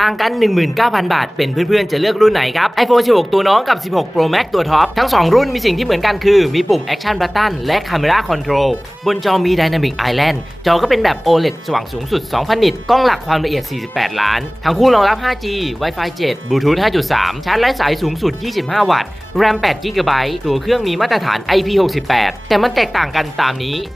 ต่างกัน 19,000 บาท เป็นเพื่อนๆ จะเลือกรุ่นไหนครับ iPhone 16 ตัวน้องกับ 16 Pro Max ตัวท็อป ทั้ง 2 รุ่นมีสิ่งที่เหมือนกันคือ มีปุ่ม Action Button และ Camera Control บนจอมี Dynamic Island จอก็เป็นแบบ OLED สว่างสูงสุด 2,000 นิต กล้องหลักความละเอียด 48 ล้าน ทั้งคู่รองรับ 5G Wi-Fi 7 Bluetooth 5.3 ชาร์จไร้สายสูงสุด 25 วัตต์ RAM 8 GB ตัวเครื่องมีมาตรฐาน IP68 แต่มันแตกต่างกันตามนี้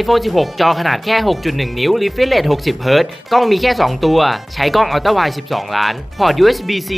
iPhone 16 จอขนาดแค่ 6.1 นิ้ว refresh rate 60 Hz กล้องมีแค่ 2 ตัว ใช้กล้อง Ultra Wide 12 2 ล้าน พอร์ต USB-C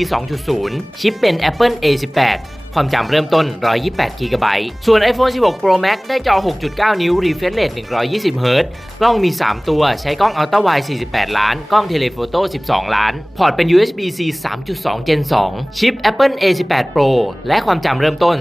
2.0 ชิปเป็น Apple A18 ความจำเริ่มต้น 128 GB ส่วน iPhone 16 Pro Max ได้จอ 6.9 นิ้ว refresh rate 120 Hz กล้องมี 3 ตัว ใช้กล้อง Ultra Wide 48 ล้าน กล้อง Telephoto 12 ล้าน พอร์ตเป็น USB-C 3.2 Gen 2 ชิป Apple A18 Pro และความจำเริ่มต้น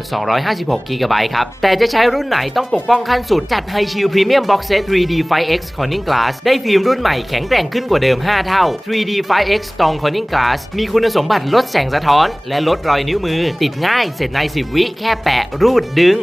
256 GB ครับ แต่จะใช้รุ่นไหนต้องปกป้องขั้นสุด จัด High Shield Premium Box Set 3D 5X Corning Glass ได้ฟิล์มรุ่นใหม่แข็งแกร่งขึ้นกว่าเดิม 5 เท่า 3D 5X Strong Corning Glass มีคุณสมบัติลดแสงสะท้อน และลดรอยนิ้วมือ ติดง่ายเสร็จใน 10 วิแค่แปะรูดดึง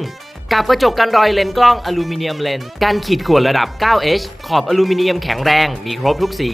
กับกระจกกันรอยเลนส์กล้องอลูมิเนียมเลนการขีดข่วนระดับ 9H ขอบอลูมิเนียมแข็งแรงมีครบทุกสี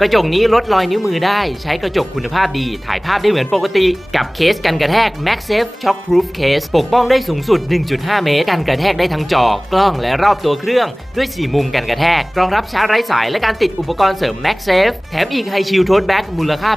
กระจกนี้ลดรอยนิ้วมือได้ ใช้กระจกคุณภาพดี ถ่ายภาพได้เหมือนปกติ กับเคสกันกระแทก MagSafe Shockproof Case ปกป้องได้สูงสุด 1.5 เมตร กันกระแทกได้ทั้งจอกล้องและรอบตัวเครื่องด้วย 4 มุมกันกระแทก รองรับชาร์จไร้สายและการติดอุปกรณ์เสริม MagSafe แถมอีก High Shield Tote Bag มูลค่า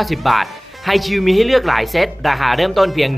890 บาท ไฮชิวมีให้เลือกหลายเซต ราคาเริ่มต้นเพียง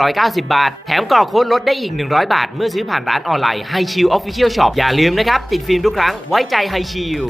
1,590 บาท แถมกรอกโค้ดลดได้อีก 100 บาท เมื่อซื้อผ่านร้านออนไลน์ไฮชิวออฟฟิเชียลช็อปอย่าลืมนะครับ ติดฟิล์มทุกครั้งไว้ใจไฮชิว